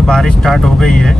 से बारिश स्टार्ट हो गई है।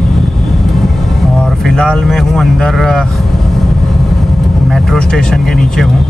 और फ़िलहाल मैं हूँ अंदर मेट्रो स्टेशन के नीचे हूँ।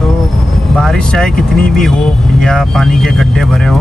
तो बारिश चाहे कितनी भी हो या पानी के गड्ढे भरे हो,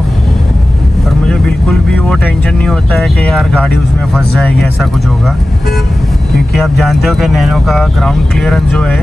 पर मुझे बिल्कुल भी वो टेंशन नहीं होता है कि यार गाड़ी उसमें फंस जाएगी, ऐसा कुछ होगा। क्योंकि आप जानते हो कि नैनो का ग्राउंड क्लियरेंस जो है,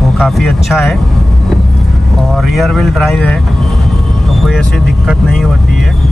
वो काफ़ी अच्छा है और रियर व्हील ड्राइव है तो कोई ऐसी दिक्कत नहीं होती है।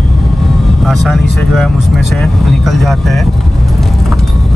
आसानी से जो है हम उसमें से निकल जाते हैं।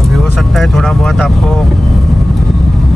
अभी हो सकता है थोड़ा बहुत आपको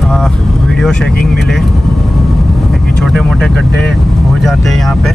आ, वीडियो शेकिंग मिले क्योंकि छोटे मोटे गड्ढे हो जाते हैं यहाँ पे।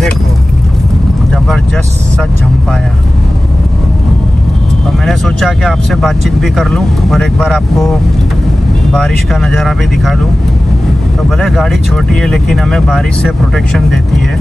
देखो ज़बरदस्त सा जंप आया। तो मैंने सोचा कि आपसे बातचीत भी कर लूँ और एक बार आपको बारिश का नज़ारा भी दिखा दूँ। तो भले गाड़ी छोटी है लेकिन हमें बारिश से प्रोटेक्शन देती है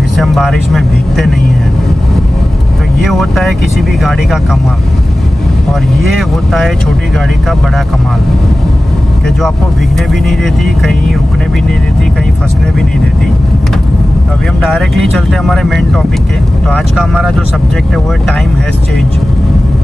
जिससे हम बारिश में भीगते नहीं हैं। ये होता है किसी भी गाड़ी का कमाल। और ये होता है छोटी गाड़ी का बड़ा कमाल। कि जो आपको भीगने भी नहीं देती, कहीं रुकने भी नहीं देती, कहीं फंसने भी नहीं देती। अभी हम डायरेक्टली चलते हैं हमारे मेन टॉपिक के। तो आज का हमारा जो सब्जेक्ट है, वो है टाइम हैज़ चेंज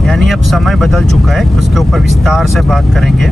यानी अब समय बदल चुका है, उसके ऊपर विस्तार से बात करेंगे।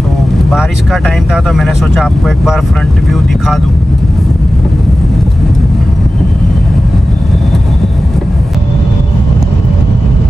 तो बारिश का टाइम था तो मैंने सोचा आपको एक बार फ्रंट व्यू दिखा दूँ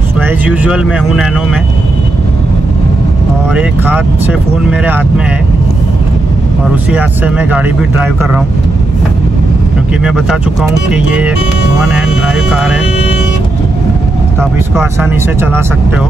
सो एज़ यूजल मैं हूँ नैनो में। और एक हाथ से फ़ोन मेरे हाथ में है। और उसी हाथ से मैं गाड़ी भी ड्राइव कर रहा हूँ। क्योंकि मैं बता चुका हूँ कि ये वन हैंड ड्राइव कार है। तो आप इसको आसानी से चला सकते हो,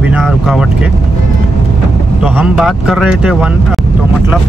बिना रुकावट के। तो हम बात कर रहे थे वन तो मतलब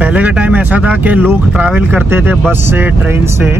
पहले का टाइम ऐसा था कि लोग ट्रैवल करते थे बस से ट्रेन से।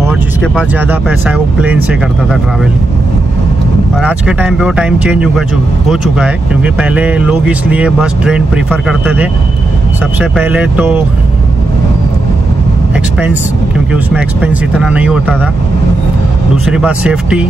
और जिसके पास ज़्यादा पैसा है, वो प्लेन से करता था ट्रैवल और आज के टाइम पे वो टाइम चेंज हुआ हो चुका है, क्योंकि पहले लोग इसलिए बस ट्रेन प्रीफर करते थे। सबसे पहले तो एक्सपेंस क्योंकि उसमें एक्सपेंस इतना नहीं होता था। दूसरी बात सेफ्टी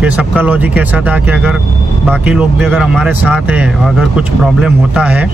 के सबका लॉजिक ऐसा था कि अगर बाकी लोग भी अगर हमारे साथ हैं और अगर कुछ प्रॉब्लम होता है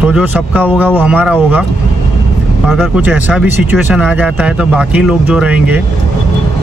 तो जो सबका होगा वो हमारा होगा। और अगर कुछ ऐसा भी सिचुएशन आ जाता है तो बाकी लोग जो रहेंगे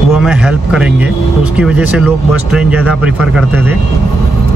वो हमें हेल्प करेंगे तो उसकी वजह से लोग बस ट्रेन ज़्यादा प्रीफर करते थे।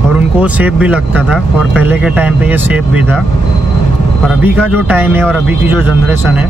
और उनको सेफ़ भी लगता था, और पहले के टाइम पे ये सेफ़ भी था। पर अभी का जो टाइम है और अभी की जो जनरेशन है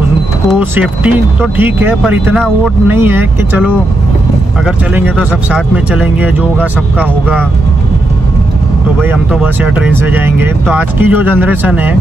उनको सेफ्टी तो ठीक है, पर इतना वो नहीं है कि चलो, अगर चलेंगे तो सब साथ में चलेंगे, जो होगा सबका होगा। तो भाई हम तो बस या ट्रेन से जाएँगे। तो आज की जो जनरेशन है,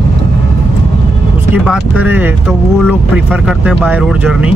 उसकी बात करें तो वो लोग प्रीफर करते हैं बाय रोड जर्नी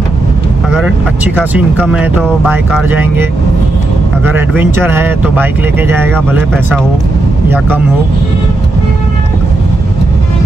अगर अच्छी खासी इनकम है तो बाय कार जाएँगे। अगर एडवेंचर है तो बाइक लेके जाएगा, भले पैसा हो या कम हो।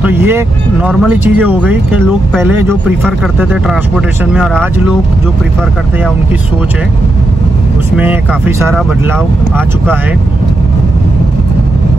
तो ये नॉर्मली चीज़ें हो गई कि लोग पहले जो प्रीफर करते थे ट्रांसपोर्टेशन में और आज लोग जो प्रीफर करते हैं उनकी सोच है, उसमें काफ़ी सारा बदलाव आ चुका है।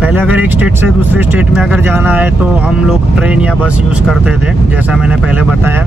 पहले अगर एक स्टेट से दूसरे स्टेट में अगर जाना है तो हम लोग ट्रेन या बस यूज़ करते थे, जैसा मैंने पहले बताया।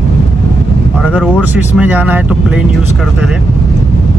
और अगर ओवरसीज में जाना है तो प्लेन यूज़ करते थे।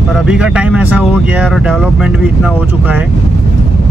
पर अभी का टाइम ऐसा हो गया है और डेवलपमेंट भी इतना हो चुका है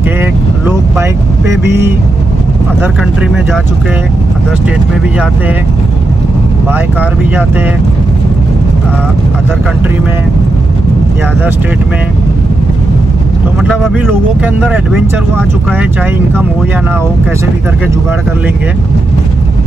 कि लोग बाइक पे भी अदर कंट्री में जा चुके हैं अदर स्टेट में भी जाते हैं बाय कार भी जाते हैं अदर कंट्री में या अदर स्टेट में। तो मतलब अभी लोगों के अंदर एडवेंचर वो आ चुका है, चाहे इनकम हो या ना हो, कैसे भी करके जुगाड़ कर लेंगे।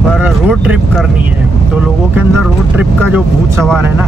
पर रोड ट्रिप करनी है। तो लोगों के अंदर रोड ट्रिप का जो भूत सवार है ना,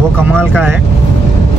वो कमाल का है।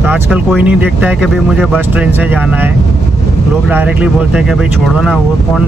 तो आजकल कोई नहीं देखता है कि भाई मुझे बस ट्रेन से जाना है। लोग डायरेक्टली बोलते हैं कि भाई छोड़ो ना, वो कौन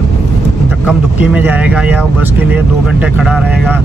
धक्कम धुक्की में जाएगा या बस के लिए दो घंटे खड़ा रहेगा,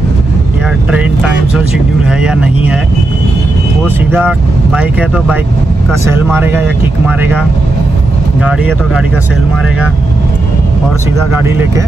या ट्रेन टाइम से शेड्यूल है या नहीं है। वो सीधा बाइक है तो बाइक का सेल मारेगा या किक मारेगा। गाड़ी है तो गाड़ी का सेल मारेगा। और सीधा गाड़ी लेके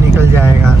निकल जाएगा।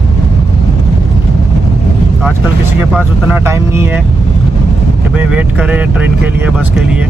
आजकल किसी के पास उतना टाइम नहीं है कि भाई वेट करे ट्रेन के लिए बस के लिए।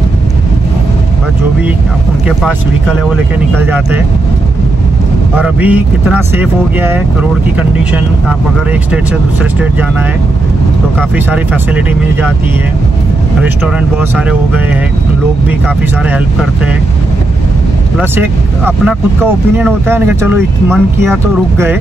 बस जो भी उनके पास व्हीकल है, वो लेके निकल जाते हैं। और अभी कितना सेफ़ हो गया है रोड की कंडीशन आप अगर एक स्टेट से दूसरे स्टेट जाना है तो काफ़ी सारी फैसिलिटी मिल जाती है। रेस्टोरेंट बहुत सारे हो गए हैं। लोग भी काफ़ी सारे हेल्प करते हैं। प्लस एक अपना खुद का ओपिनियन होता है ना कि चलो मन किया तो रुक गए।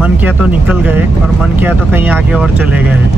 मन किया तो निकल गए और मन किया तो कहीं आगे और चले गए।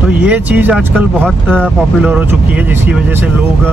तो ये चीज़ आजकल बहुत पॉपुलर हो चुकी है, जिसकी वजह से लोग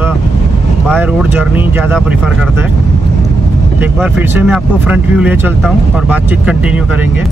बाय रोड जर्नी ज़्यादा प्रीफर करते हैं। एक बार फिर से मैं आपको फ्रंट व्यू ले चलता हूँ और बातचीत कंटिन्यू करेंगे।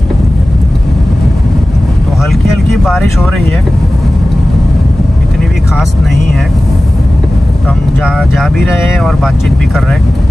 तो हल्की हल्की बारिश हो रही है। इतनी भी खास नहीं है। तो हम जा जा भी रहे हैं और बातचीत भी कर रहे हैं।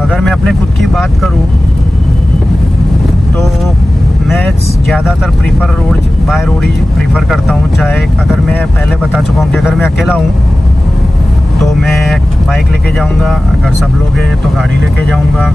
अगर मैं अपने खुद की बात करूँ तो मैं ज़्यादातर प्रीफर रोड बाय रोड ही प्रीफर करता हूँ। चाहे अगर मैं पहले बता चुका हूँ कि अगर मैं अकेला हूँ तो मैं बाइक लेके जाऊँगा। अगर सब लोग हैं तो गाड़ी लेके जाऊँगा।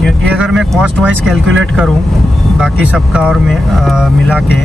क्योंकि अगर मैं कॉस्ट वाइज कैलकुलेट करूँ, बाकी सबका और मैं मिला के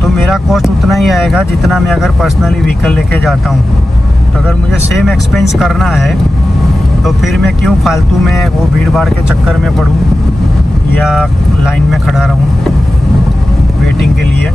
तो मेरा कॉस्ट उतना ही आएगा जितना मैं अगर पर्सनली व्हीकल लेके जाता हूँ। तो अगर मुझे सेम एक्सपेंस करना है तो फिर मैं क्यों फालतू में वो भीड़ भाड़ के चक्कर में पड़ूँ या लाइन में खड़ा रहूँ वेटिंग के लिए।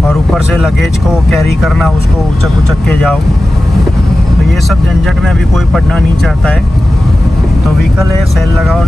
और ऊपर से लगेज को कैरी करना, उसको उचक उचक के जाओ तो ये सब झंझट में अभी कोई पढ़ना नहीं चाहता है। तो व्हीकल है सेल लगाओ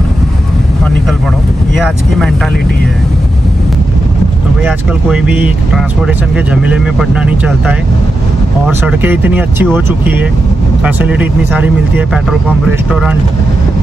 और निकल पड़ो। ये आज की मैंटालिटी है। तो भाई आजकल कोई भी ट्रांसपोर्टेशन के झमेले में पढ़ना नहीं चाहता है। और सड़कें इतनी अच्छी हो चुकी है फैसिलिटी इतनी सारी मिलती है petrol pump restaurant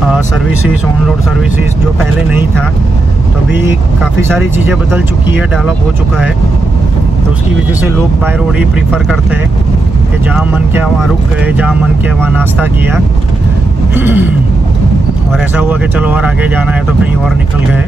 services on road services जो पहले नहीं था तो अभी काफ़ी सारी चीज़ें बदल चुकी है डेवलप हो चुका है। तो उसकी वजह से लोग बाय रोड ही प्रीफर करते हैं कि जहाँ मन किया वहाँ रुक गए, जहाँ मन किया वहाँ नाश्ता किया। और ऐसा हुआ कि चलो और आगे जाना है तो कहीं और निकल गए।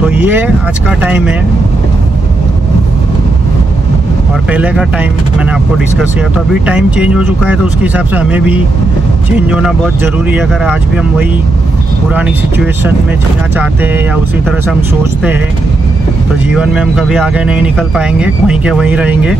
तो ये आज का टाइम है। और पहले का टाइम मैंने आपको डिस्कस किया। तो अभी टाइम चेंज हो चुका है तो उसके हिसाब से हमें भी चेंज होना बहुत ज़रूरी है। अगर आज भी हम वही पुरानी सिचुएशन में जीना चाहते हैं या उसी तरह से हम सोचते हैं तो जीवन में हम कभी आगे नहीं निकल पाएँगे, वहीं के वहीं रहेंगे।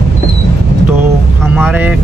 तो हमारे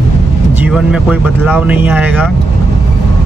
जीवन में कोई बदलाव नहीं आएगा।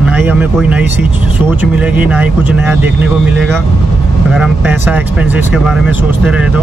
ना ही हमें कोई नई सोच मिलेगी, ना ही कुछ नया देखने को मिलेगा। अगर हम पैसा एक्सपेंसेस के बारे में सोचते रहे तो।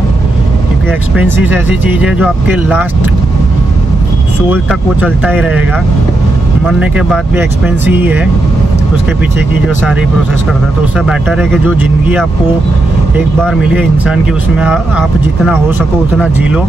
क्योंकि एक्सपेंसिस ऐसी चीज़ है जो आपके लास्ट सोल तक वो चलता ही रहेगा। मरने के बाद भी एक्सपेंस ही है उसके पीछे की जो सारी प्रोसेस करता है। तो उससे बेटर है कि जो ज़िंदगी आपको एक बार मिली है इंसान की उसमें आप जितना हो सको उतना जी लो।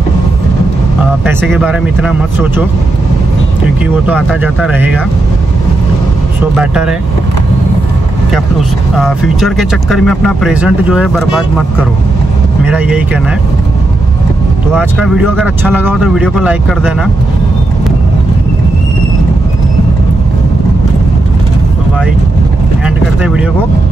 पैसे के बारे में इतना मत सोचो क्योंकि वो तो आता जाता रहेगा। सो बेटर है कि आप उस आ, फ्यूचर के चक्कर में अपना प्रेजेंट जो है बर्बाद मत करो। मेरा यही कहना है। तो आज का वीडियो अगर अच्छा लगा हो तो वीडियो को लाइक कर देना।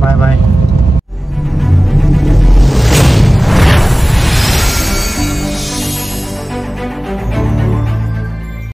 भाई एंड